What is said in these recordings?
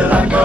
know you need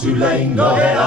Behind, go ahead